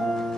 Thank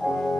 Amen.